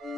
So,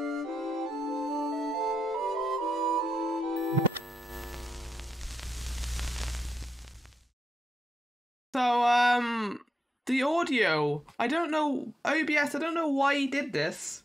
um, the audio, I don't know, OBS, I don't know why he did this,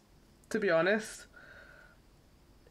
to be honest.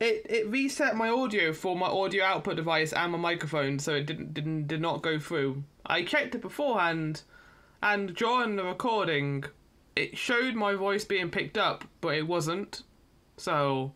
It it reset my audio for my audio output device and my microphone, so it didn't didn't did not go through. I checked it beforehand, and during the recording, it showed my voice being picked up, but it wasn't. So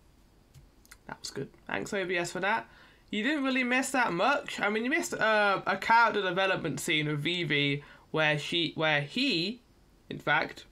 that was good. Thanks OBS for that. You didn't really miss that much. I mean, you missed uh, a character development scene with Vivi where she, where he, in fact,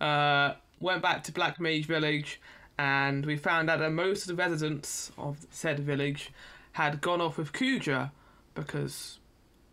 uh, went back to Black Mage Village, and we found out that most of the residents of said village had gone off with Kuja because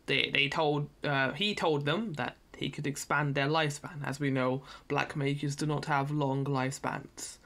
they they told uh, he told them that he could expand their lifespan. As we know, black mages do not have long lifespans,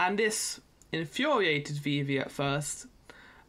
and this infuriated Vivi at first,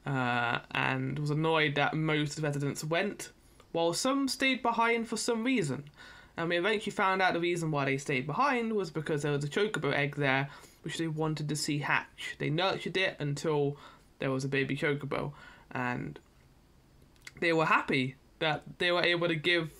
uh, and was annoyed that most residents went, while some stayed behind for some reason. And we eventually found out the reason why they stayed behind was because there was a chocobo egg there, which they wanted to see hatch. They nurtured it until there was a baby chocobo, and they were happy that they were able to give,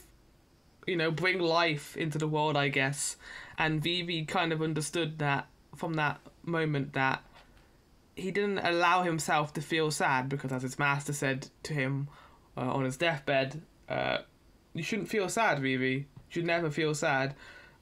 you know, bring life into the world, I guess. And Vivi kind of understood that from that moment that he didn't allow himself to feel sad because, as his master said to him uh, on his deathbed, uh, you shouldn't feel sad, Vivi. You should never feel sad.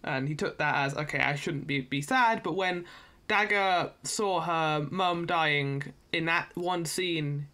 And he took that as, okay, I shouldn't be, be sad. But when Dagger saw her mum dying in that one scene,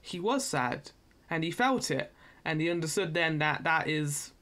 he was sad and he felt it. And he understood then that that is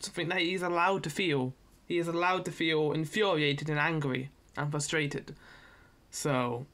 something that he's allowed to feel. He is allowed to feel infuriated and angry and frustrated. So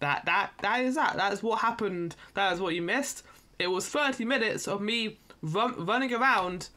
that that that is that. That is what happened. That is what you missed. It was 30 minutes of me run, running around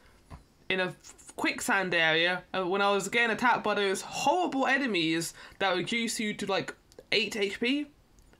in a quicksand area uh, when I was getting attacked by those horrible enemies that reduce you to like 8 HP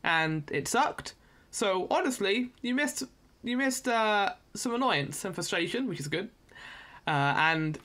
and it sucked. So honestly, you missed you missed uh, some annoyance and frustration, which is good. Uh, and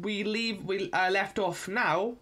we leave we uh, left off now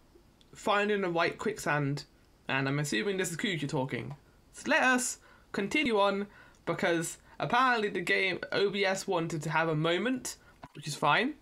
finding the right quicksand and I'm assuming this is Kuja talking. So let us continue on because apparently the game OBS wanted to have a moment, which is fine.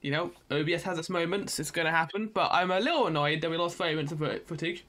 You know, OBS has its moments, it's gonna happen, but I'm a little annoyed that we lost 30 minutes of footage.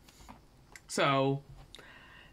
So,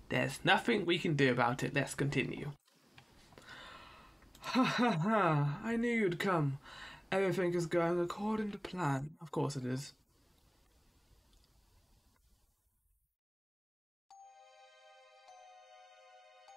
there's nothing we can do about it. Let's continue. Ha ha ha, I knew you'd come. Everything is going according to plan. Of course it is.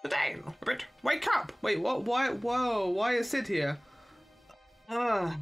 Zidane, Ribbit, wake up! Wait, what? Why? Whoa! Why is Cid here? Ah.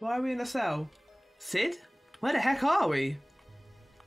Why are we in a cell? Cid? Where the heck are we?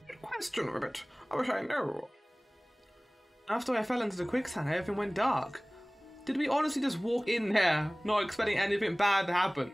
Good question, Ribbit. I wish I knew. After I fell into the quicksand, everything went dark. Did we honestly just walk in there, not expecting anything bad to happen?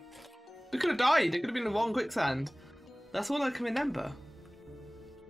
We could have died. It could have been the wrong quicksand. That's all I can remember.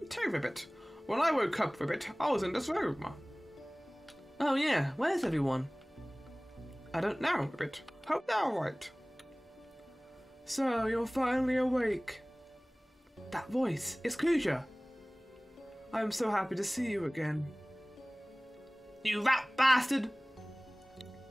Too, Ribbit. When I woke up, Ribbit, I was in this room. Oh yeah, where's everyone? I don't know, Ribbit. Hope they're alright. So, you're finally awake. That voice, it's Kuja. I'm so happy to see you again. You rat bastard!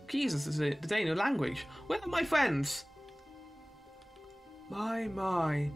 Jesus, is it the Danish language? Where are my friends? My, my,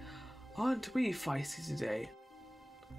aren't we feisty today?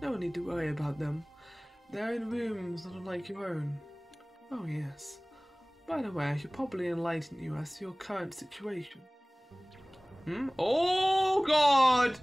No need to worry about them. They're in rooms not unlike your own. Oh yes. By the way, I should probably enlighten you as to your current situation. Hmm? Oh god!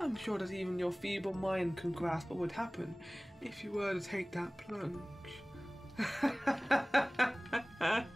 I'm sure that even your feeble mind can grasp what would happen if you were to take that plunge.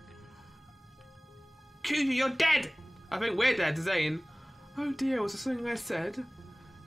Kuja, you're dead! I think we're dead, Zane. Oh dear, was there something I said?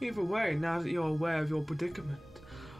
Either way, now that you're aware of your predicament,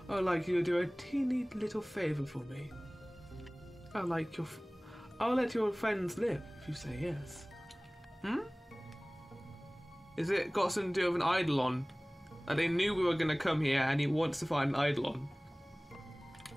I'd like you to do a teeny little favour for me. I like your. F- I'll let your friends live if you say yes. Hmm? Is it got something to do with an Eidolon? And they knew we were gonna come here and he wants to find an Eidolon.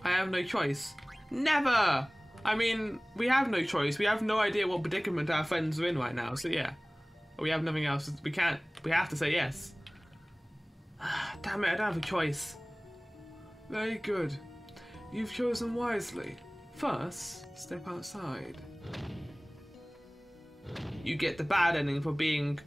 I have no choice. Never! I mean, we have no choice. We have no idea what predicament our friends are in right now, so yeah. We have nothing else. We can't. We have to say yes. Damn it! I don't have a choice. Very good. You've chosen wisely. First, step outside. You get the bad ending for being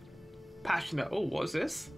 passionate. Oh, what's this?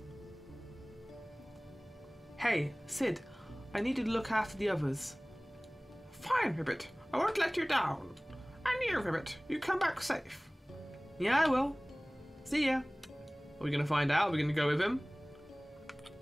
Hey, Cid, I need to look after the others. Fine, Ribbit. I won't let you down. And you, Ribbit, you come back safe. Yeah, I will. See ya. Are we gonna find out? Are we gonna go with him?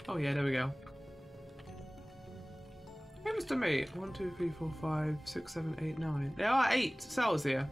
Oh yeah, there we go. Seems to me. One, two, three, four, five, six, seven, eight, nine. There are eight cells here.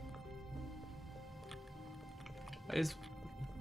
Is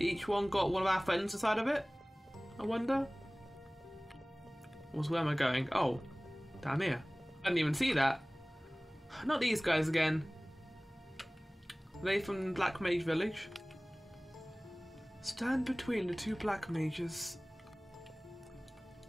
each one got one of our friends inside of it? I wonder. What's where am I going? Oh, down here. I didn't even see that. Not these guys again. Are they from Black Mage Village? Stand between the two black mages.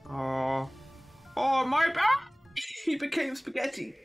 Oh. Oh, my back! he became spaghetti.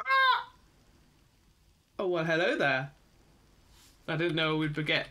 Ah! Oh, well, hello there. I didn't know we'd forget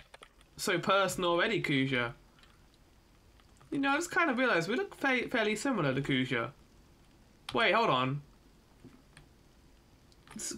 so personal already, Kuja. You know, I just kind of realised we look fa fairly similar to Kuja. Wait, hold on.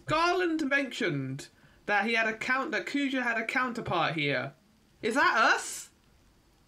Garland mentioned that he had a count that Kuja had a counterpart here. Is that us?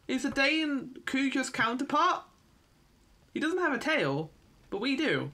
Is Zidane Kuja's counterpart? He doesn't have a tail, but we do.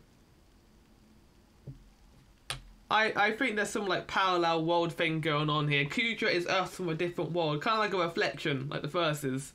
I, I think there's some like parallel world thing going on here. Kuja is us from a different world, kind of like a reflection, like the is.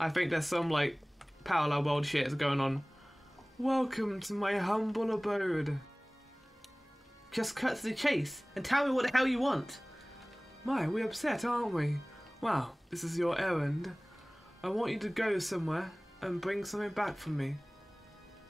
I think there's some like parallel world shit that's going on. Welcome to my humble abode. Just cut to the chase and tell me what the hell you want. My, we're upset, aren't we? Wow, this is your errand. I want you to go somewhere and bring something back for me.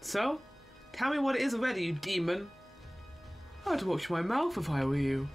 So? Tell me what it is already, you demon. I'd watch my mouth if I were you.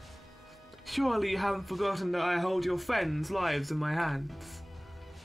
Surely you haven't forgotten that I hold your friends' lives in my hands.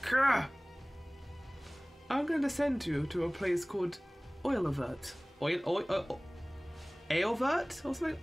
Grr! I'm going to send you to a place called Oilavert. Oil, oil, oil, Aelvert or something?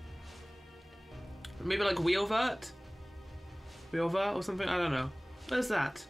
Maybe like Wheelvert? Wheelvert or something? I don't know. Where's that?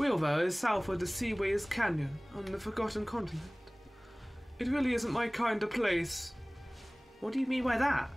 Wheelvert is south of the Seaways Canyon on the Forgotten Continent. It really isn't my kind of place. What do you mean by that?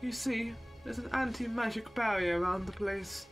You see, there's an anti-magic barrier around the place.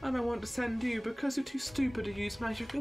And I want to send you because you're too stupid to use magic.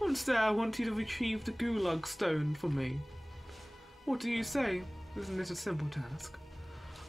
Once there, I want you to retrieve the Gulug Stone for me. What do you say? Isn't it a simple task?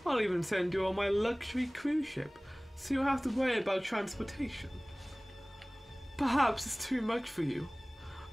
I'll even send you on my luxury cruise ship, so you'll have to worry about transportation. Perhaps it's too much for you.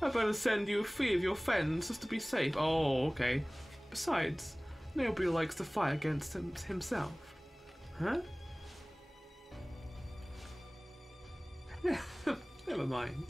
I'd better send you three of your friends just to be safe. Oh, okay. Besides, nobody likes to fight against him himself. Huh? Never mind.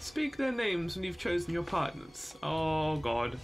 Speak their names when you've chosen your partners. Oh god.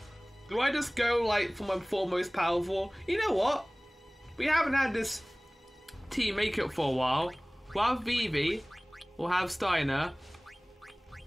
Do I just go like for my four most powerful? You know what? We haven't had this team makeup for a while. We'll have Vivi, we'll have Steiner,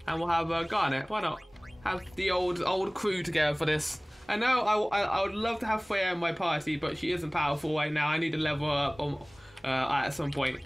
and we'll have uh, Garnet. Why not? Have the old old crew together for this. I know I, I, I would love to have Freya in my party, but she isn't powerful right now. I need to level her up on, uh, at some point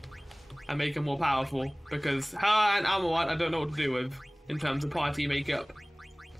and make her more powerful because her and Amarant I don't know what to do with in terms of party makeup.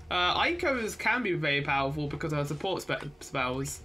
Uh, Eiko's can be very powerful because of her support spe spells,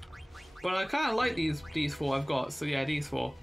but I kind of like these these four I've got. So yeah, these four.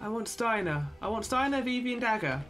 I want Steiner. I want Steiner, Vivi, and Dagger.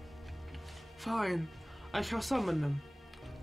Fine. I shall summon them.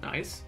Nice.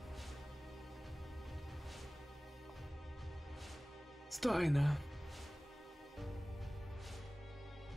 Steiner.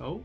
Oh?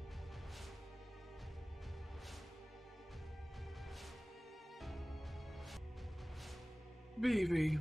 Vivi.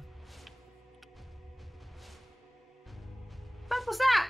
What was that?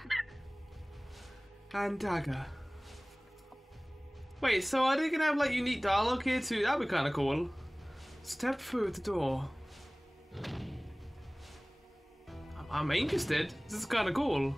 And Dagger. Wait, so are they gonna have like unique dialogue here too? That'd be kind of cool. Step through the door. I'm interested. This is kind of cool.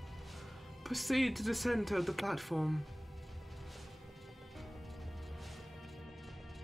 Proceed to the center of the platform.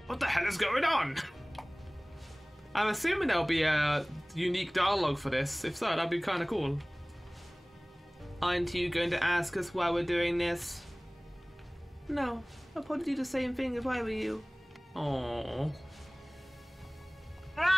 What the hell is going on? I'm assuming there'll be a unique dialogue for this. If so, that'd be kind of cool. Aren't you going to ask us why we're doing this? No, I'd probably do the same thing if I were you. Oh.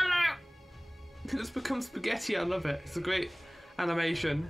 It just becomes spaghetti. I love it. It's a great animation.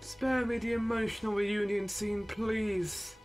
Spare me the emotional reunion scene, please.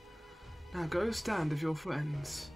Now go stand with your friends.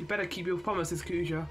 You better keep your promises, Kuja.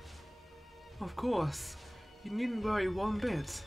Of course. You needn't worry one bit.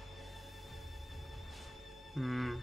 Hmm.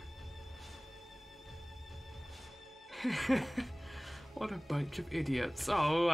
What a bunch of idiots. Oh.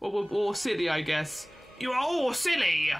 Well, we're all silly, I guess. You are all silly!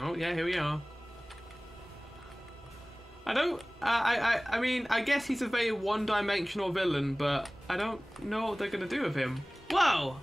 Oh, yeah, here we are. I don't. I, I, I mean, I guess he's a very one dimensional villain, but I don't know what they're gonna do with him. Whoa!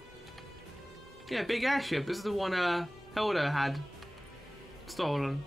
Yeah, big airship. This is the one uh, Hilda had stolen.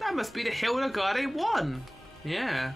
That must be the Hilda one. Yeah.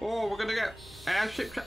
Oh, we're gonna get airship. Tra-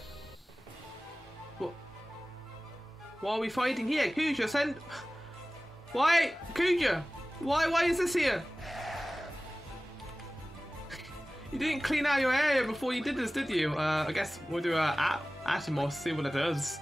what? Why are we fighting here? Kuja, send. Why, Kuja? Why? Why is this here? You didn't clean out your area before you did this, did you? Uh, I guess we'll do a uh, Atomos, see what it does.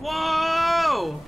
Whoa!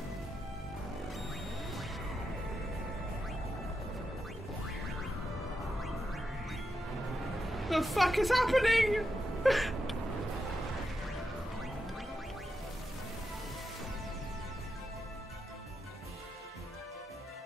The fuck is happening?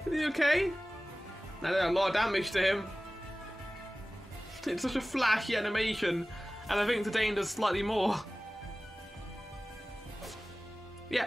Is he okay? I did a lot of damage to him. It's such a flashy animation, and I think Zidane does slightly more. Yeah.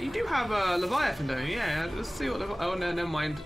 You do have a uh, Leviathan, don't you? Yeah, let's see what Levi- Oh, no, never mind.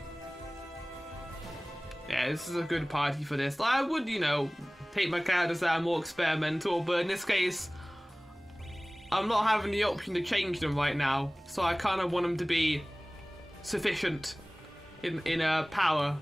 Yeah, this is a good party for this. I would, you know, take my characters that are more experimental, but in this case, I'm not having the option to change them right now, so I kind of want them to be sufficient in in uh, power.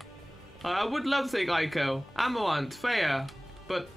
I would love to take Eiko, Amarant, Freya, but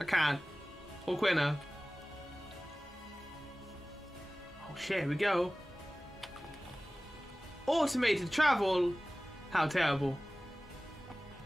I can't. Or Quina. Shit, here we go. Automated travel. How terrible.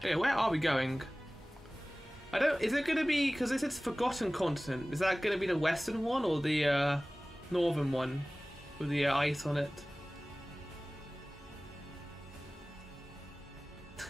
Yeah, where are we going? I don't. Is it going to be because this is Forgotten Continent? Is that going to be the western one or the uh, northern one with the uh, ice on it?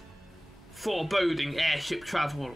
Foreboding airship travel.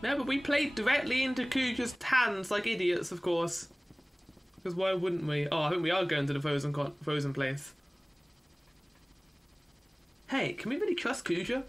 But we played directly into Kuja's hands like idiots, of course. Because why wouldn't we? Oh, I think we are going to the frozen con- frozen place. Hey, can we really trust Kuja?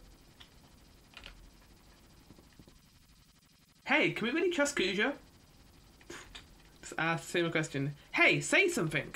Hey, can we really trust Kuja? Ask the same question. Hey, say something.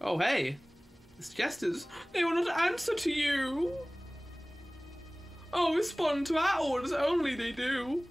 Oh, hey. It's jesters. They will not answer to you. Oh, respond to our orders only, they do.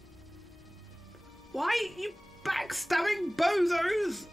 Why, you backstabbing bozos?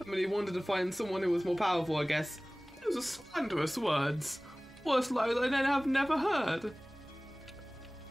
I mean, wanted to find someone who was more powerful, I guess. Those are slanderous words. Worse lies I have never heard.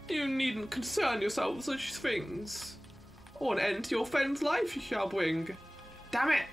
You needn't concern yourself with such things. Or an end to your friend's life you shall bring. Damn it!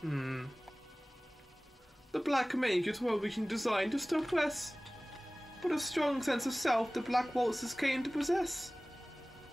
Hmm. The Black Mage is well we can design to us. But a strong sense of self the Black Waltzers came to possess.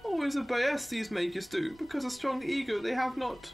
Always obey us these mages do, because a strong ego they have not.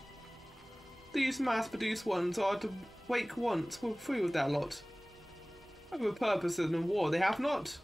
These mass-produced ones are to wake once, we're free with that lot. Have a purpose in the war they have not.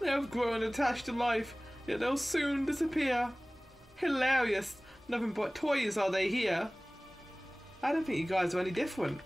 They have grown attached to life, yet they'll soon disappear. Hilarious, nothing but toys are they here. I don't think you guys are any different.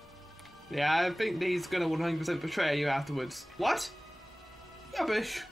yeah, I think he's gonna 100% betray you afterwards. What? Rubbish.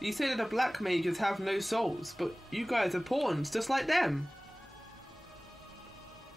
You say that the black mages have no souls, but you guys are pawns just like them.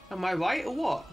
Am I right or what?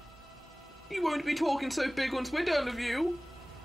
You won't be talking so big once we're done with you.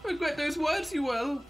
Regret those words you will.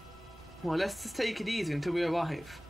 Well, let's just take it easy until we arrive.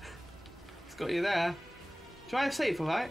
it's got you there. Drive safe, alright?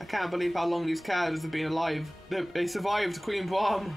I can't believe how long these characters have been alive. They, they survived Queen Brahne.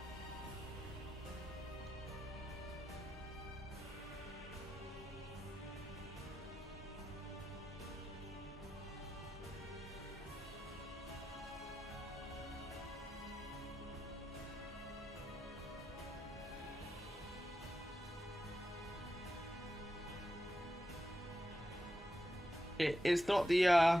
It, it's not the uh,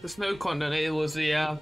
the snow continent. It was the uh,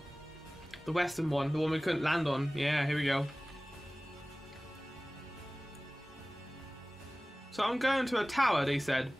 the western one, the one we couldn't land on. Yeah, here we go. So I'm going to a tower. They said.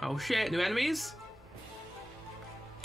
Oh shit! New enemies.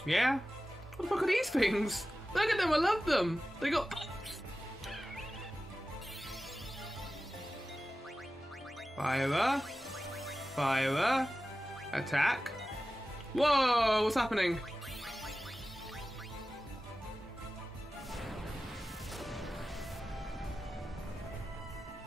Yeah. What the fuck are these things? Look at them. I love them. They got. Fire. Fire. Attack. Whoa, what's happening?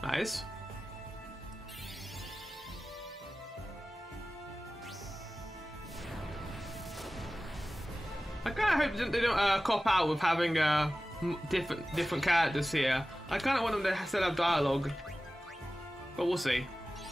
Nice. I kind of hope they don't uh, cop out with having uh, different different characters here. I kind of want them to still have dialogue, but we'll see.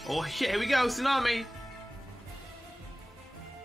Oh shit! Here we go, tsunami.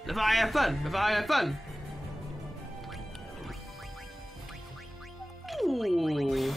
Leviathan, Leviathan. Ooh.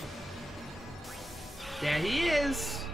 There he is.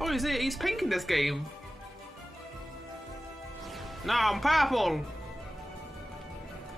Oh, he's he's pink in this game. No, I'm purple.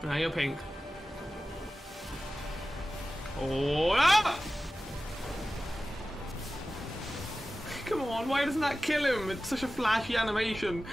Now you're pink. Oh, no! Come on, why doesn't that kill him? It's such a flashy animation.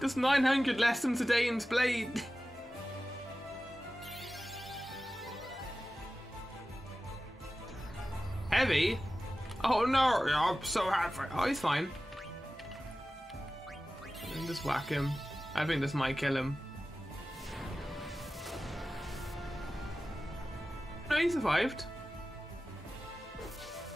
Just 900 less than Zidane's blade. Heavy? Oh no, I'm so happy. Oh, he's fine. Just whack him. I think this might kill him. No, he survived.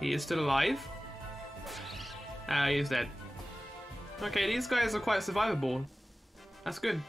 He is still alive. Ah, uh, he's dead. Okay, these guys are quite survivable. That's good.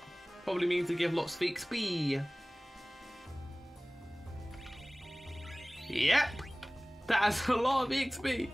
Probably means to give lots of XP. Yep. That's a lot of XP.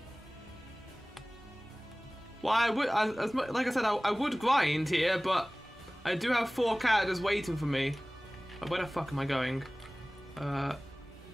Well, I would, as, as like I said, I, I, would grind here, but I do have four characters waiting for me. Where the fuck am I going? Uh,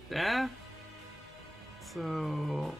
there? So...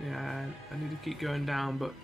Yeah, I need to keep going down, but...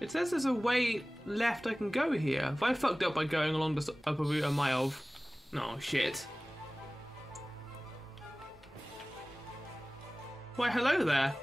It says there's a way left I can go here. If I fucked up by going along this upper route a mile... No, shit. Why, hello there.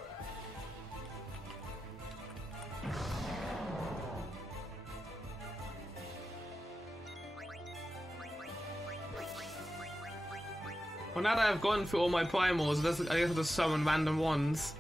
Well, now that I've gone through all my primals, I guess I'll just summon random ones.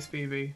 Nice.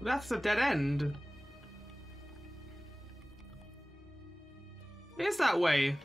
That's a dead end. It is that way.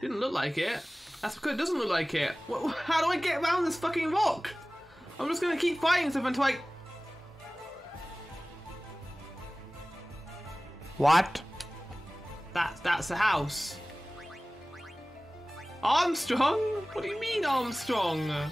Didn't look like it. That's because it doesn't look like it. What, how do I get around this fucking rock? I'm just gonna keep fighting stuff until I... What? That's, that's a house. Armstrong? What do you mean, Armstrong? What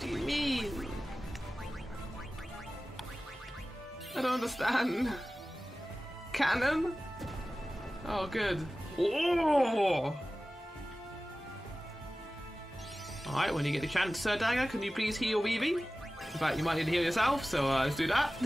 do you mean? I don't understand. Cannon? Oh, good. Oh! Alright, when you get the chance, Sir Dagger, can you please heal Weavy? In fact, you might need to heal yourself, so uh, let's do that.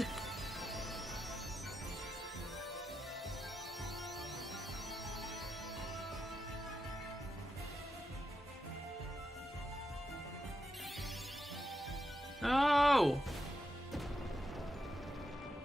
Oh!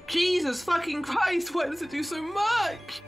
Jesus fucking Christ, why does it do so much?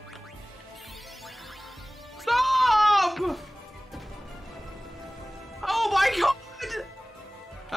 Oh my god!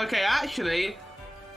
Okay, actually,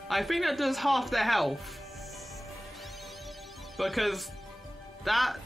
I think that does half their health. Because that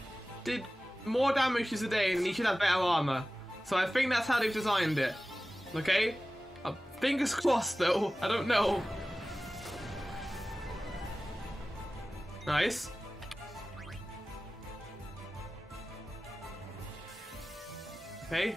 did more damage to Zidane and he should have better armor. So I think that's how they've designed it. Okay? Uh, fingers crossed though, I don't know. Nice. Okay.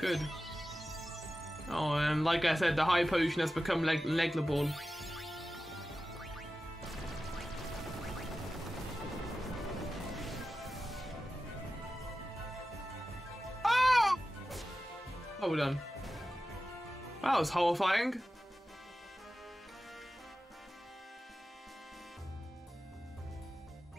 Good. Oh, and like I said, the high potion has become leg negligible. Oh! Hold on. That was horrifying.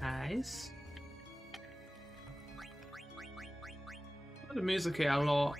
Nice. The music here a lot.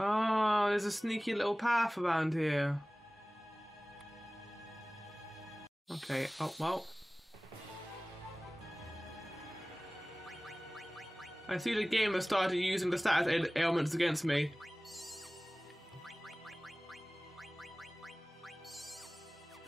Oh, there's a sneaky little path around here. Okay, oh well. I see the game has started using the status ailments against me.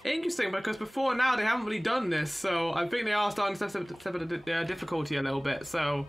Interesting, because before now they haven't really done this, so I think they are starting to step, up their difficulty a little bit, so...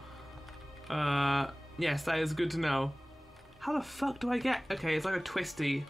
Uh, yes, that is good to know. How the fuck do I get... Okay, it's like a twisty.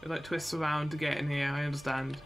It like twists around to get in here, I understand.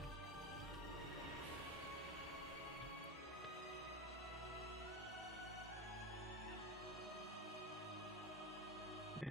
Yeah.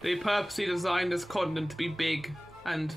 They purposely designed this continent to be big and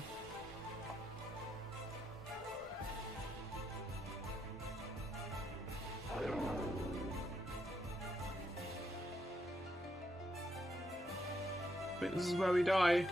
this is where we die.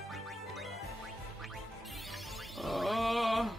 Oh.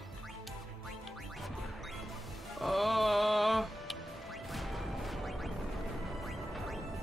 Oh.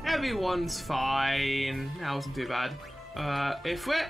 Everyone's fine. That wasn't too bad. Uh, if we're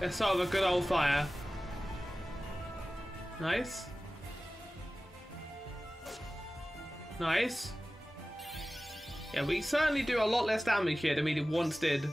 Let's with a good old fire. Nice. Nice. Yeah, we certainly do a lot less damage here than we did once did.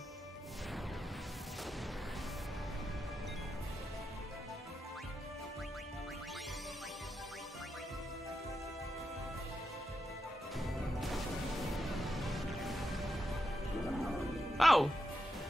Oh!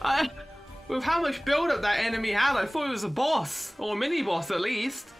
I, with how much build-up that enemy had, I thought it was a boss, or a mini-boss at least.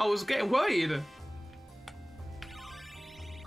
I was getting worried.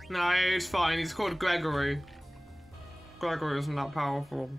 No, he's fine. He's called Gregory. Gregory isn't that powerful.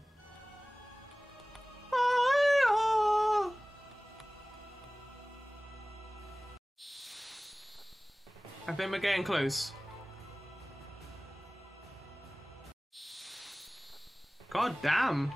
I think we're getting close. God damn.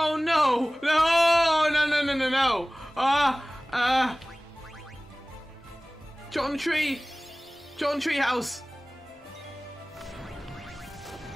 Oh no! No! No, no, no, no, no! Ah! Uh, uh. John Tree! John Tree House!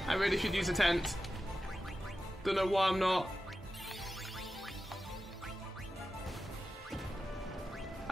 I really should use a tent. Don't know why I'm not.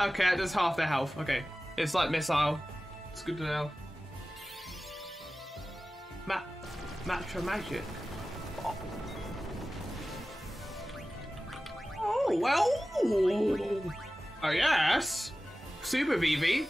Okay, that does half their health. Okay. It's like missile. It's good to know. Ma Matra magic. Oh, well. Oh, yes. Super Vivi.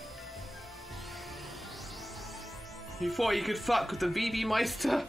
You thought you could fuck with the Vivi Meister?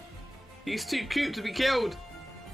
He's too cute to be killed.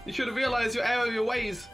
You should have realized your error of your ways.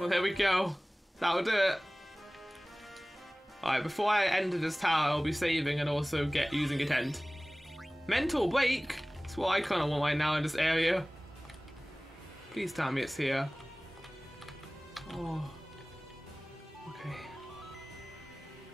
Well, there we go. That'll do it. Alright, before I enter this tower, I'll be saving and also get using a tent. Mental break? That's what I kind of want right now in this area. Please tell me it's here. Oh. Okay.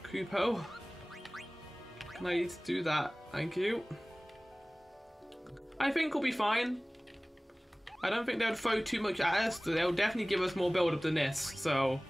Kupo. Can I do that? Thank you. I think we'll be fine. I don't think they'll throw too much at us. They'll definitely give us more build up than this, so...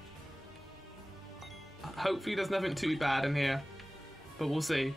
Hopefully there's nothing too bad in here. But we'll see.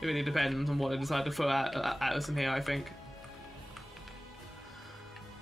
It really depends on what they decide to throw at, at us in here, I think.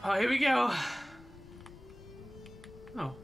Oh, here we go. Oh.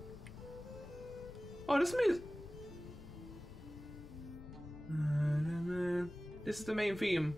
Oh, this means... This is the main theme.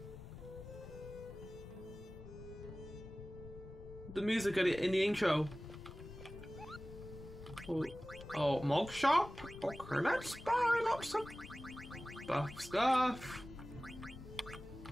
The music in the intro. Oh, oh mog shop? Okay, let's buy lots of buff stuff.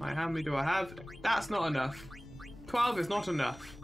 how many do I have? That's not enough. 12 is not enough.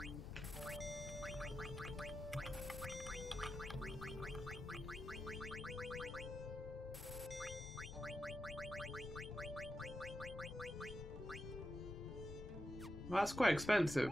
That's quite expensive.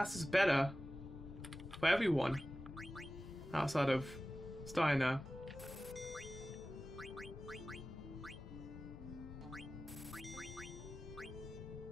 That's just better for everyone outside of Steiner.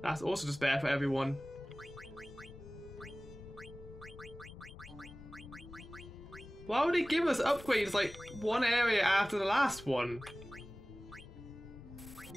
That's also just better for everyone. Why would he give us upgrades like one area after the last one?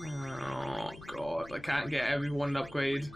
Oh god, I can't get everyone an upgrade.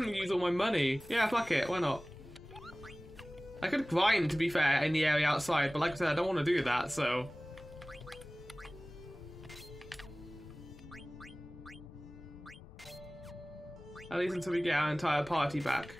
Gonna use all my money. Yeah, fuck it, why not? I could grind, to be fair, in the area outside, but like I said, I don't want to do that, so... At least until we get our entire party back.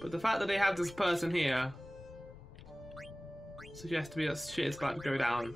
But the fact that they have this person here suggests to me that shit is about to go down.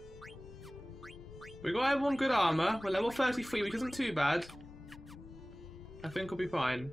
We got everyone good armor. We're level 33, which isn't too bad. I think we'll be fine.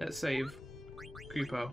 Let's save. Kupo.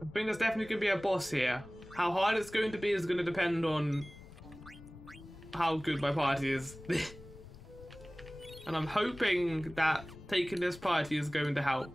I think there's definitely going to be a boss here. How hard it's going to be is going to depend on how good my party is. and I'm hoping that taking this party is going to help.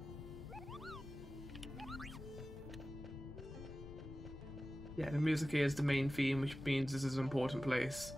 Yeah, the music here is the main theme, which means this is an important place.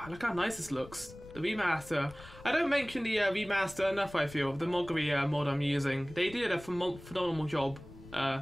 Wow, look how nice this looks. The remaster. I don't mention the uh, remaster enough, I feel, the Moguri uh, mod I'm using. They did a phenomenal job uh,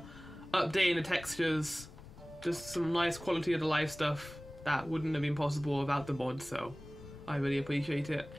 updating the textures, just some nice quality of the life stuff that wouldn't have been possible without the mod, so I really appreciate it.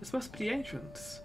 This must be the entrance.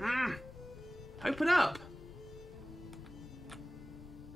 Mm. Open up!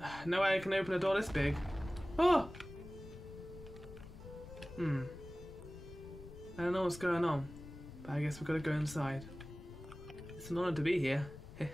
No way I can open a door this big. Oh! Hmm. I don't know what's going on, but I guess we've got to go inside. It's an honor to be here. yeah,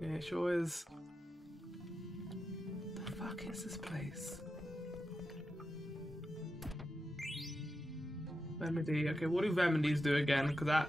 it sure is The fuck is this place? Remedy. Okay, what do remedies do again? Because that...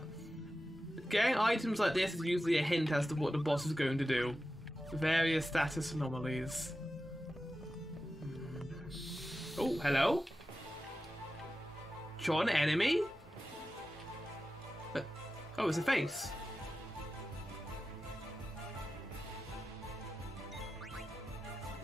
Getting items like this is usually a hint as to what the boss is going to do. Various status anomalies. Hmm. Oh, hello? John enemy? Oh, it's a face.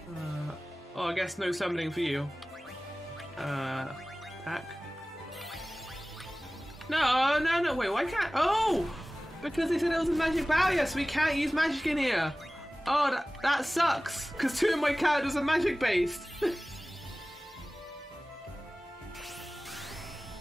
Uh, oh, I guess no summoning for you. Uh, attack. No, no, no, wait, why can't... Oh! Because they said it was a magic barrier, so we can't use magic in here. Oh, that, that sucks, because two of my characters are magic-based.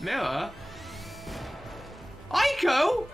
Mirror? Eiko?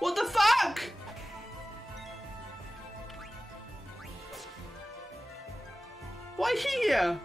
What the fuck? Why here?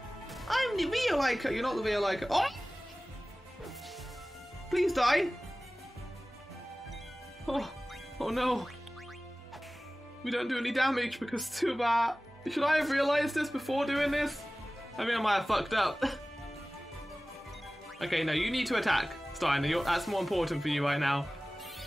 I'm the real Eiko. You're not the real Eiko. Oh! Please die. Oh, oh no. We don't do any damage because too bad. Should I have realized this before doing this? I mean, I might have fucked up. okay, no, you need to attack, Steiner. You're, that's more important for you right now.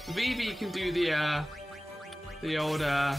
Vivi can do the, uh, the old, uh,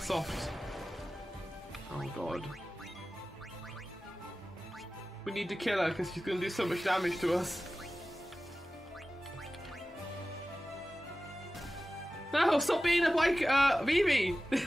soft. Oh god. We need to kill her because she's gonna do so much damage to us. No, stop being a bike, uh, Vivi! oh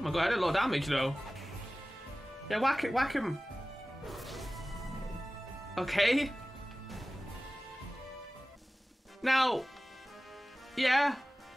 my god, I did a lot of damage though. Yeah, whack it, whack him. Okay. Now, yeah,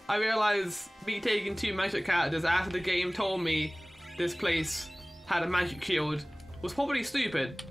I realize me taking two magic characters after the game told me this place had a magic shield was probably stupid.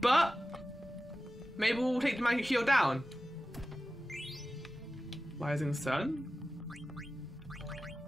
But, maybe we'll take the magic shield down. Rising Sun?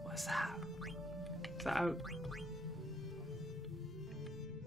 What's that? Is that out?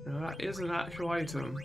No, that is an actual item.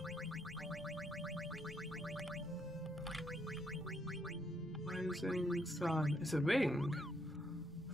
Rising Sun. It's a ring.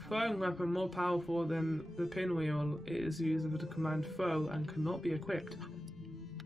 Throwing weapon more powerful than the pinwheel. It is used to command foe and cannot be equipped.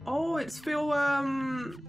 Oh, it's Phil um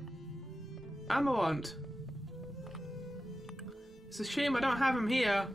Amarant. It's a shame I don't have him here.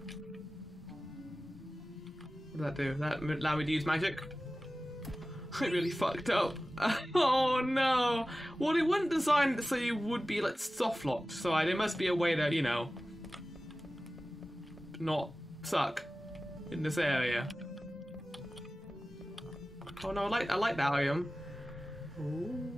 What did that do? That allow me to use magic? I really fucked up. oh no! Well, it wasn't designed so you would be like soft locked, so there must be a way to, you know, not suck in this area. Oh no, I like I like that item. Ooh.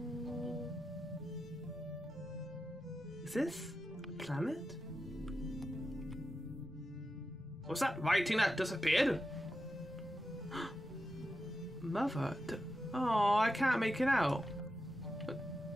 Is this a planet? What's that writing that disappeared? Mother. Oh, I can't make it out.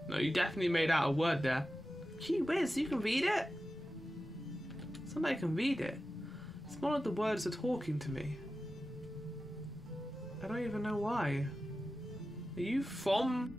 No, you definitely made out a word there. Gee whiz, you can read it? Somebody can read it. It's one of the words are talking to me. I don't even know why. Are you from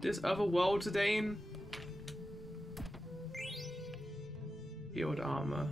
this other world, Zidane? Field armor.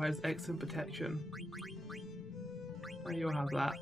Requires excellent protection. You'll have that.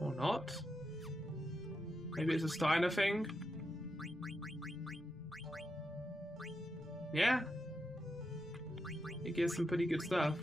Or not. Maybe it's a Steiner thing. Yeah. It gives some pretty good stuff.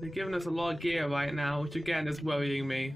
They're giving us a lot of gear right now, which again is worrying me.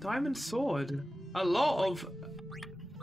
Diamond sword. A lot of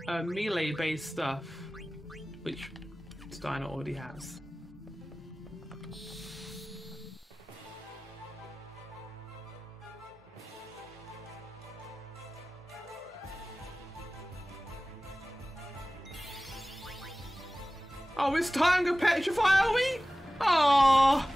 uh, melee based stuff, which Steiner already has. Oh, it's time to petrify, are we? Oh.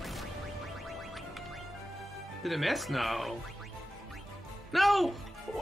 Did it miss? No. No!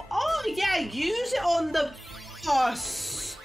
Oh, yeah, use it on the bus.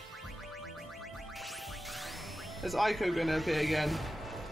Is Eiko gonna appear again?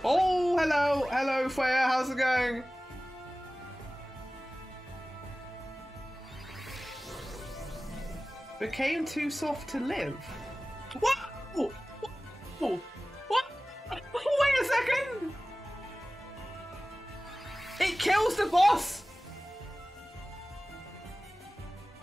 Oh, hello, hello, Freya, how's it going? Became too soft to live. What? What? What? Wait a second! It kills the boss!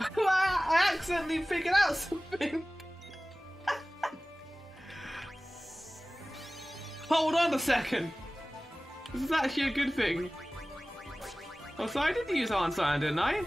I accidentally figured out Hold on a second. This is actually a good thing. Oh, so I did use Arn Sign, didn't I?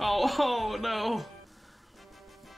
Oh, oh no.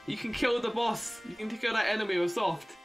You can kill the boss. You can kill that enemy with soft.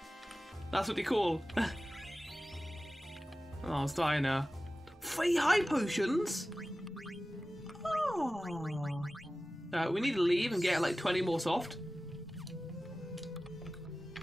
That's what they call. oh, it's dying now. Three high potions? Uh, we need to leave and get like 20 more soft.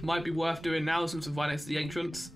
Might be worth doing now since we're right next to the entrance.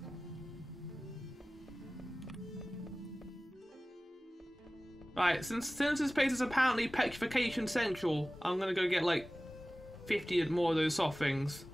Right, since since this place is apparently petrification central, I'm gonna go get like 50 more of those soft things.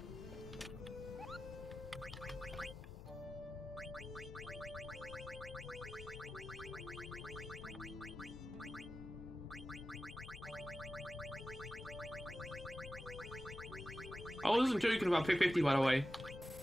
I wasn't joking about pick 50, by the way.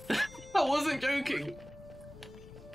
I wasn't joking.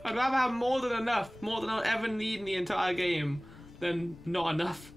I'd rather have more than enough, more than I'll ever need in the entire game, than not enough.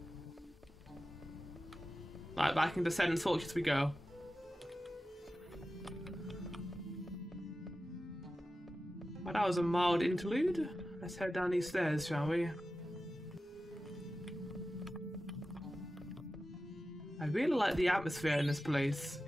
Right, back into Seddon's Fortress we go. Well, that was a mild interlude. Let's head down these stairs, shall we? I really like the atmosphere in this place,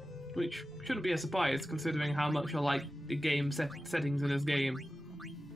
which shouldn't be a surprise considering how much I like the game set settings in this game.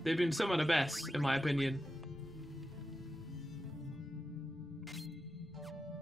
They've been some of the best, in my opinion.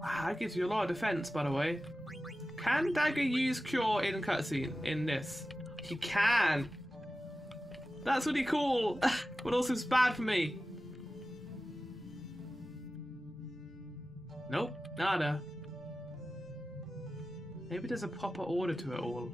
Wow, that gives you a lot of defense, by the way. Can Dagger use Cure in cutscene in this? He can! That's really cool, but also it's bad for me. Nope, nada. Maybe there's a proper order to it all.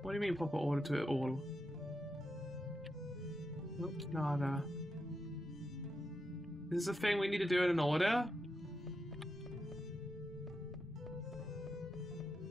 What do you mean proper order to it all? Nope, nada. Is this a thing we need to do in an order?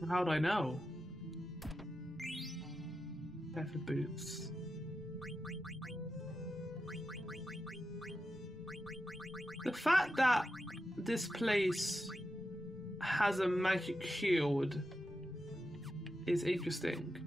How do I know? Pepper boots. The fact that this place has a magic shield is interesting.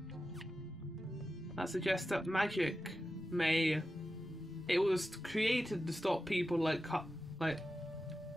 That suggests that magic may. It was created to stop people like like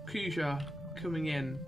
Kuja coming in.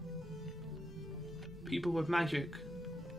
People with magic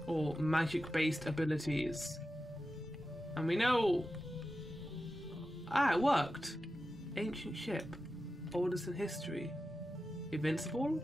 or magic-based abilities. And we know. Ah, it worked. Ancient ship, oldest in history. Invincible?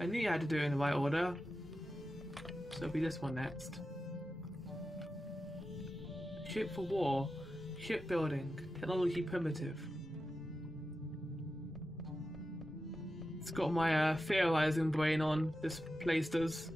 I knew you had to do it in the right order. So it'll be this one next. Ship for war, shipbuilding, technology primitive. It's got my uh, theorizing brain on, this place does.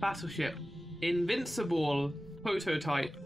Battleship, invincible, prototype,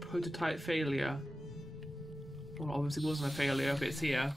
prototype failure. Well, obviously wasn't a failure if it's here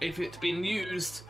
if it's been used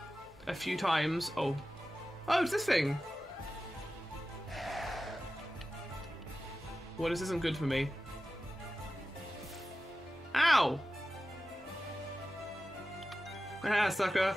a few times. Oh. Oh, it's this thing! Well, this isn't good for me. Ow! Ah, sucker.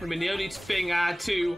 I mean, the only thing I had to...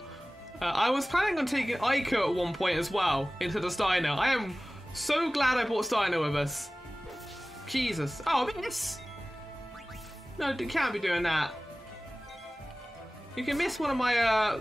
Uh, I was planning on taking Eiko at one point as well into the Steiner. I am so glad I brought Steiner with us. Jesus. Oh, miss! No, you can't be doing that. You can miss one of my, uh...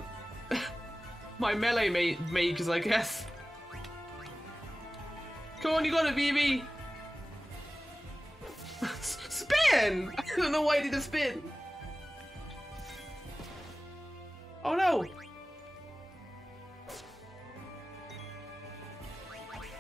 my melee ma mages, I guess. Come on, you got it, Vivi! spin! I don't know why I did a spin. Oh no!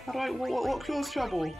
How do I, what, what, what trouble?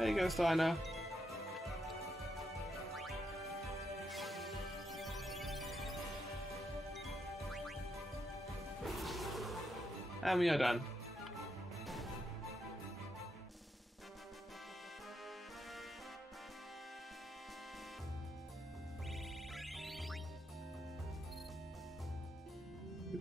There you go, Steiner. And we are done.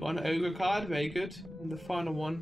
An ogre card, very good. And the final one.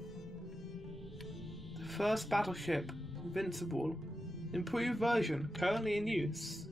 The first battleship, Invincible. Improved version, currently in use.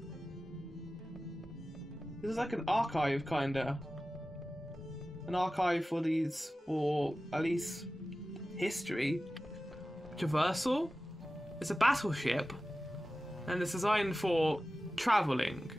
This is like an archive, kinda. An archive for these, for at least history. Traversal? It's a battleship, and it's designed for traveling.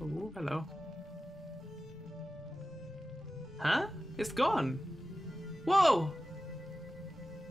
Oh, hello. Huh? It's gone. Whoa!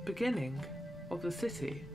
Beginning of the city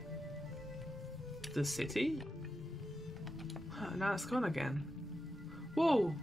the city? Now it's gone again. Whoa!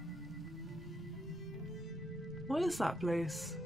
What is that place?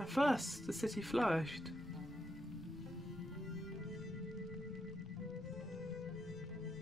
At first, the city flourished.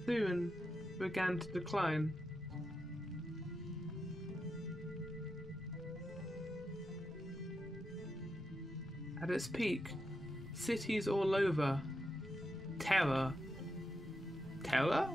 Soon began to decline. At its peak, cities all over terror Terra?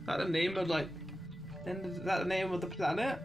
Is that the name of like? Is that the name of the planet?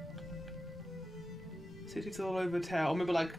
Cities all over Terra, or maybe like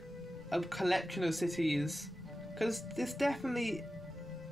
a collection of cities. Because it's definitely.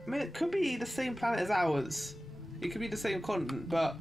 I mean, it could be the same planet as ours. It could be the same continent, but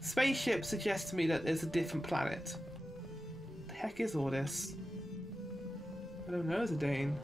spaceship suggests to me that there's a different planet. The heck is all this? I don't know, Zidane.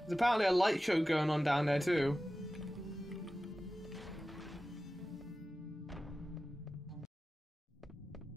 There's apparently a light show going on down there too.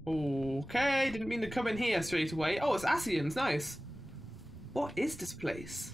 Okay, didn't mean to come in here straight away. Oh, it's Asians, nice. What is this place?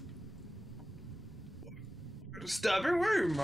A disturbing room.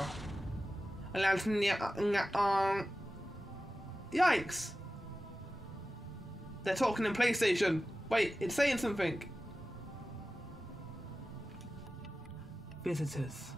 Um, yikes. They're talking in PlayStation. Wait, it's saying something. Visitors,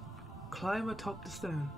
climb atop the stone.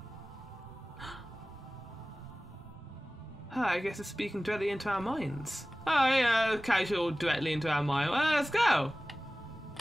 I guess it's speaking directly into our minds. Oh, yeah, casual directly into our mind. Well, let's go.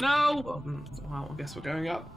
No. Hmm, well, I guess we're going up.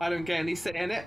I don't get any say in it.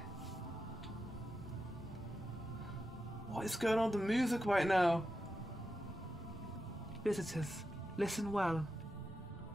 What is going on with the music right now? Visitors, listen well.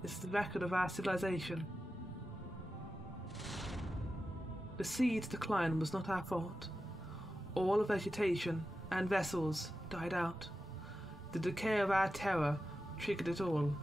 It's the record of our civilization. The seed's decline was not our fault. All the vegetation and vessels died out. The decay of our Terra triggered it all.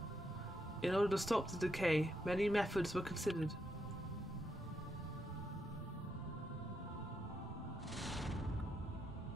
In order to stop the decay, many methods were considered.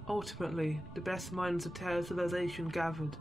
Ultimately, the best minds of Terra civilization gathered.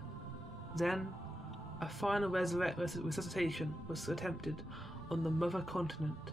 Then, a final resurrect resuscitation was attempted on the mother continent.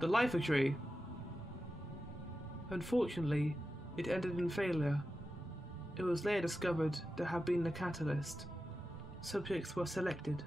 The Iifa Tree. Unfortunately, it ended in failure. It was later discovered to have been the catalyst. Subjects were selected.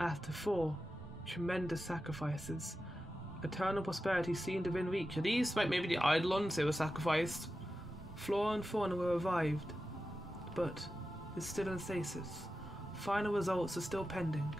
After four tremendous sacrifices, eternal prosperity seemed within reach. Are these like maybe the Eidolons they were sacrificed? Flora and fauna were revived, but it's still in stasis. Final results are still pending.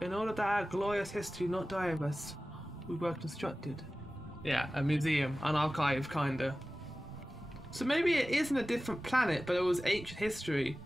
In order that our glorious history not die of us, we were constructed. Yeah, a museum, an archive, kinda. So maybe it isn't a different planet, but it was ancient history.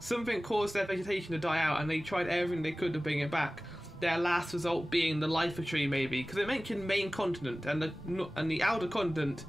Something caused their vegetation to die out, and they tried everything they could to bring it back. Their last result being the Iifa Tree, maybe, because it mentioned main continent, and the and the outer continent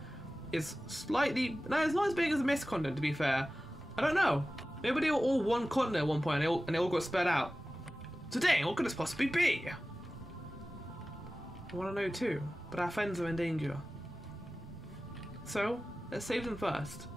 is slightly no, it's not as big as the Mist continent. To be fair, I don't know. Maybe they were all one continent at one point, and they all, and they all got spread out. So dang, what could this possibly be? I want to know too, but our friends are in danger. So, let's save them first.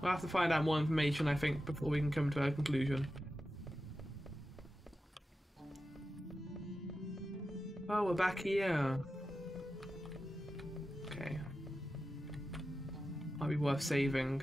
We'll have to find out more information, I think, before we can come to a conclusion. Oh, we're back here. Okay. Might be worth saving.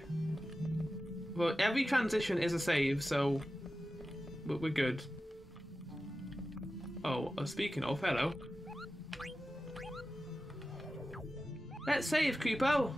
Well, every transition is a save, so we're good. Oh, uh, speaking of, hello. Let's save, Kupo.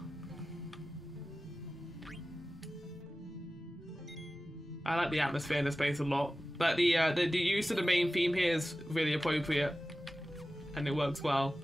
I like the atmosphere in this place a lot. But the, uh, the the use of the main theme here is really appropriate, and it works well.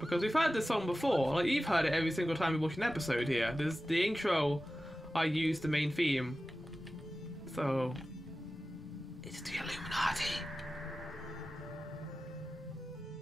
Because we've heard this song before. Like you've heard it every single time we watch an episode here. There's the intro. I use the main theme. So it's the Illuminati.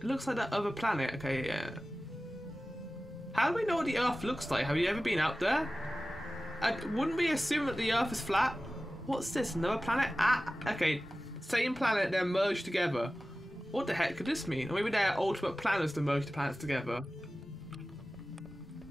It looks like that other planet. Okay, yeah. How do we know what the Earth looks like? Have you ever been out there? Uh, wouldn't we assume that the Earth is flat? What's this? Another planet? Ah, okay. Same planet, they're merged together. What the heck could this mean? Or maybe they're ultimate planners to merge the planets together.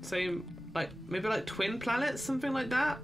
Same, like, maybe like twin planets? Something like that?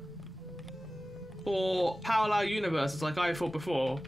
Or parallel universes like I thought before.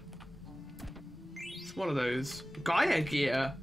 It's one of those. Gaia gear.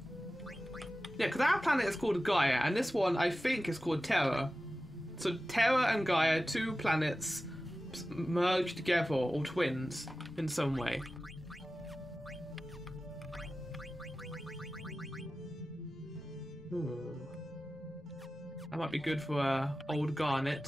Yeah, because our planet is called Gaia, and this one I think is called Terra. So Terra and Gaia, two planets merged together or twins in some way. Hmm. That might be good for uh, old Garnet.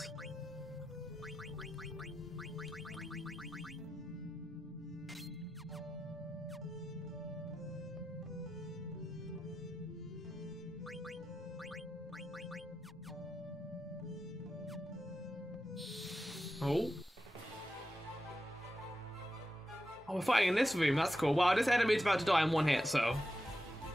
In this room. That's cool. Wow, this enemy's about to die in one hit, so.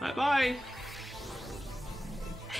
Bye bye.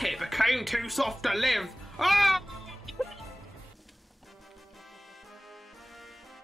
It became too soft to live. Ah!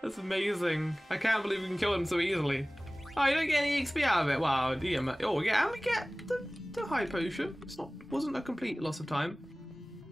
That's amazing. I can't believe we can kill him so easily. Oh, you don't get any XP out of it. Wow. Yeah, oh, yeah, and we get the, the high potion. It's not wasn't a complete loss of time.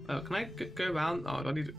Oh, can I go around? Oh, I need.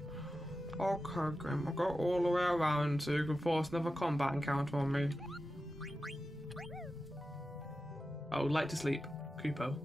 Okay, Grim. I'll go all the way around so you can force another combat encounter on me. I would like to sleep. Kupo.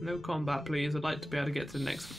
No combat, please. I'd like to be able to get to the next.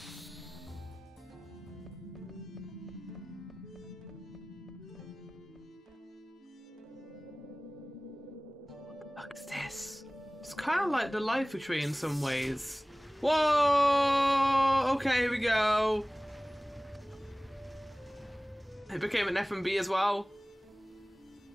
Of like the Life Tree in some ways. Whoa! Okay, here we go. It became an FMV as well.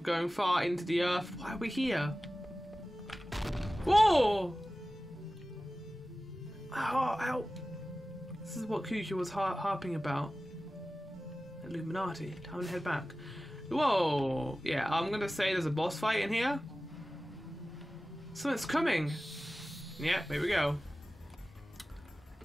Going far into the earth. Why are we here? Whoa! Ow, ow. This is what Kuja was har harping about. Illuminati. Time to head back. Whoa! Yeah, I'm gonna say there's a boss fight in here. Something's coming. Yeah, here we go.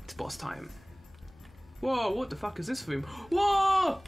It's boss time. Whoa, what the fuck is this room? Whoa!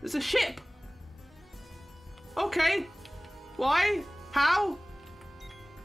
There's a ship! Okay. Why? How?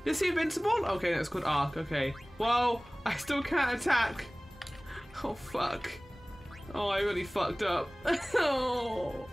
Is he invincible? Okay, that's called Ark. Okay. Well, I still can't attack. Oh, fuck. Oh, I really fucked up. oh.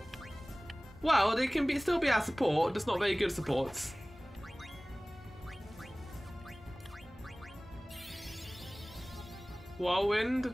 Well, they can be still be our support, just not very good supports. Whirlwind.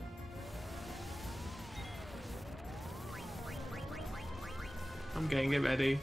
I'm getting it ready.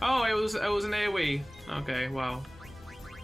Oh, it was it was an AoE. Okay, wow.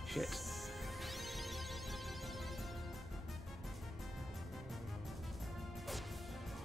Shit.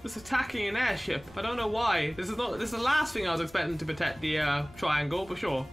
It's attacking an airship. I don't know why. This is not. This is the last thing I was expecting to protect the uh, triangle, for sure.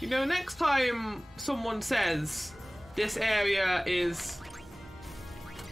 You know, next time someone says this area is,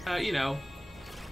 uh, you know,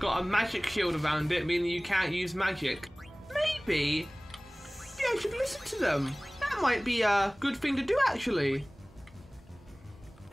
got a magic shield around it, meaning you can't use magic, maybe I should listen to them. That might be a good thing to do, actually.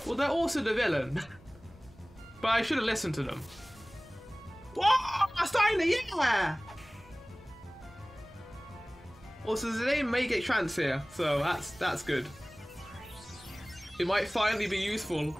Well, they're also the villain, but I should have listened to them. Whoa, Steiner, yeah! Also, the name may get Trance here, so that's that's good. It might finally be useful.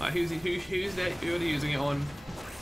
Right, who's who's who's they, who are they using it on?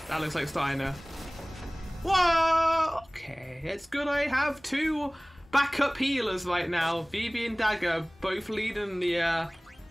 That looks like Steiner. Whoa! Okay, it's good I have two backup healers right now. Vivi and Dagger both leading the uh,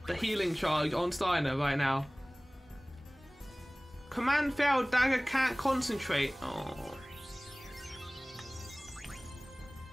the healing charge on Steiner right now. Command failed. Dagger can't concentrate. Oh.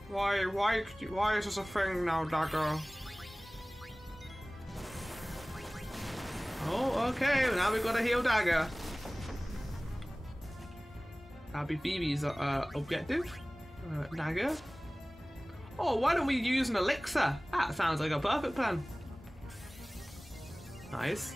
Why, why, why is this a thing now, Dagger? Oh, okay, now we've got to heal Dagger. That'll be Vivi's uh, objective. Uh, Dagger. Oh, why don't we use an elixir? That sounds like a perfect plan. Nice.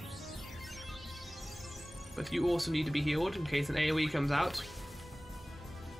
But you also need to be healed in case an AoE comes out.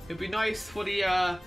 It'd be nice for the uh,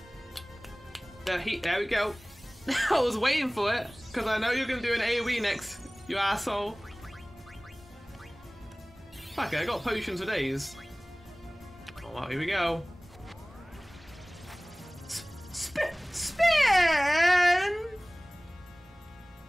the heat. There we go. I was waiting for it because I know you're gonna do an AoE next, you asshole. Fuck it, I got potions for days. Oh well, here we go. Spin! Spin!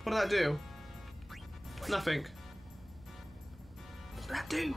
What did that do? Nothing. What did that do?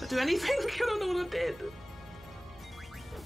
Did I do anything? I don't know what I did.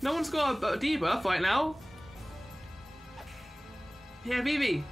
No one's got a, a debuff right now. Yeah, Vivi.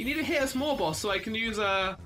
You need to hit a small boss so I can use a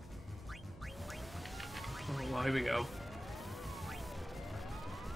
well, here we go.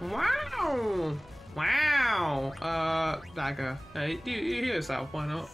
Wow! Wow! Uh, dagger. Hey, you, you heal yourself, why not?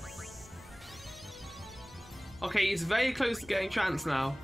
Okay, he's very close to getting Trance now.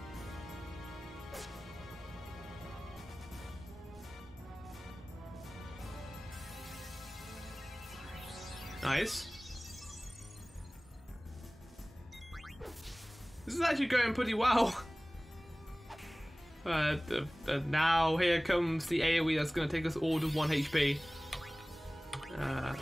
Nice. This is actually going pretty well. Uh, now here comes the AoE that's going to take us all to 1 HP. Uh,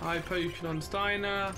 high potion on Steiner.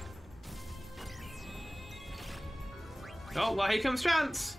Oh, well, here comes Trance.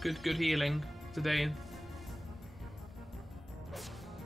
Good, good healing today.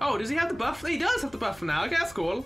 Oh, does he have the buff? He does have the buff now. Okay, that's cool.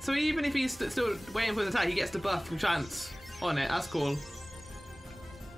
So even if he's st still waiting for his attack, he gets the buff from Trance on it. That's cool.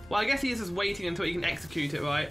Well, I guess he is just waiting until he can execute it, right?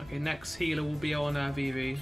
Okay, next healer will be on uh, Vivi.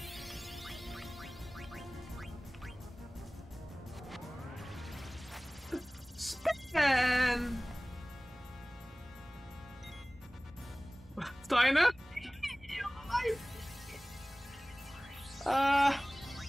Uh,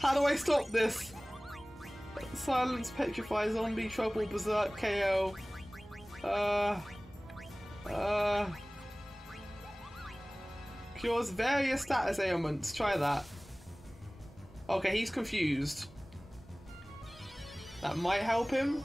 how do I stop this? Silence, Petrify, Zombie, Trouble, Berserk, KO. Uh, uh, cures various status ailments. Try that. Okay, he's confused. That might help him.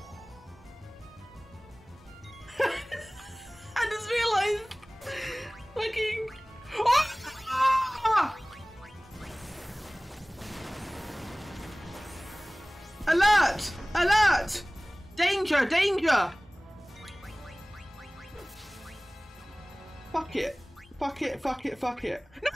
It. No!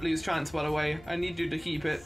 Lose Trance, by the way. I need you to keep it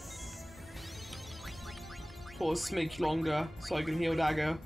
for a smidge longer so I can heal Dagger.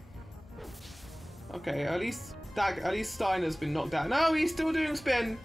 Okay, at least Dag at least Steiner's been knocked out. No, he's still doing spin.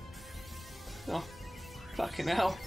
Oh, fucking hell.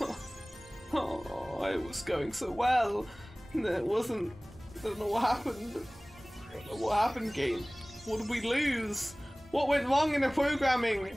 Oh, it was going so well. It wasn't. I don't know what happened. What happened, game. What did we lose? What went wrong in the programming?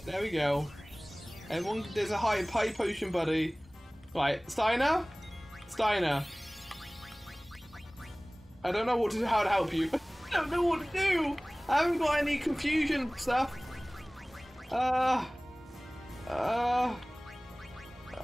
Uh, There we go. Everyone, there's a high pie potion, buddy. Right, Steiner? Steiner. I don't know what to, do how to help you. I don't know what to do. I haven't got any confusion stuff. Uh, uh,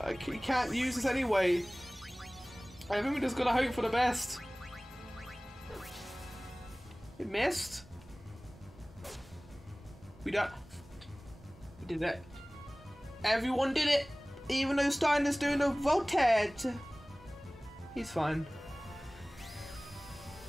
I c- can't use this anyway. I think we just gotta hope for the best. It missed. We don't. Did it. Everyone did it, even though Steiner's doing a voltage. He's fine.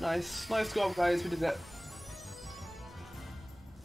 Nice, nice job, guys. We did it.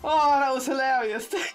Oh, that was hilarious. that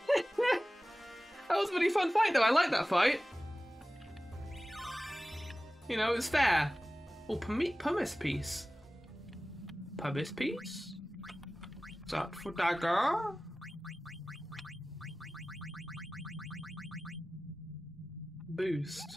was a really fun fight, though. I like that fight. You know, it's fair. Oh, pumi- pumice piece. Pumice piece? Is that for dagger? Boost.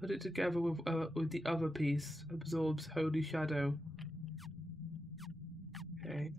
Put it together with uh, with the other piece. Absorbs holy shadow. Okay.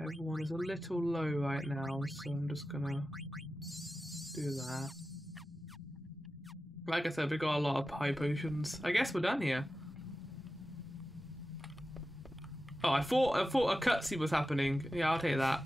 Everyone is a little low right now, so I'm just gonna do that. Like I said, we got a lot of high potions. I guess we're done here. Oh, I thought I thought a cutscene was happening. Yeah, I'll take that.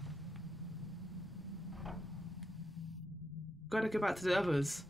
Gotta go back to the others.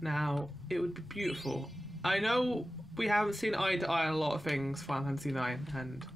Now, it would be beautiful. I know we haven't seen eye to eye on a lot of things, Final Fantasy IX, and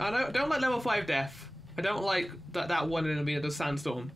I don't, don't like level 5 death. I don't like that, that one enemy of the sandstorm.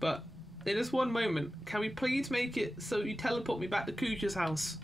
But in this one moment, can we please make it so you teleport me back to Kuja's house?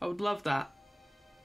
I would love that.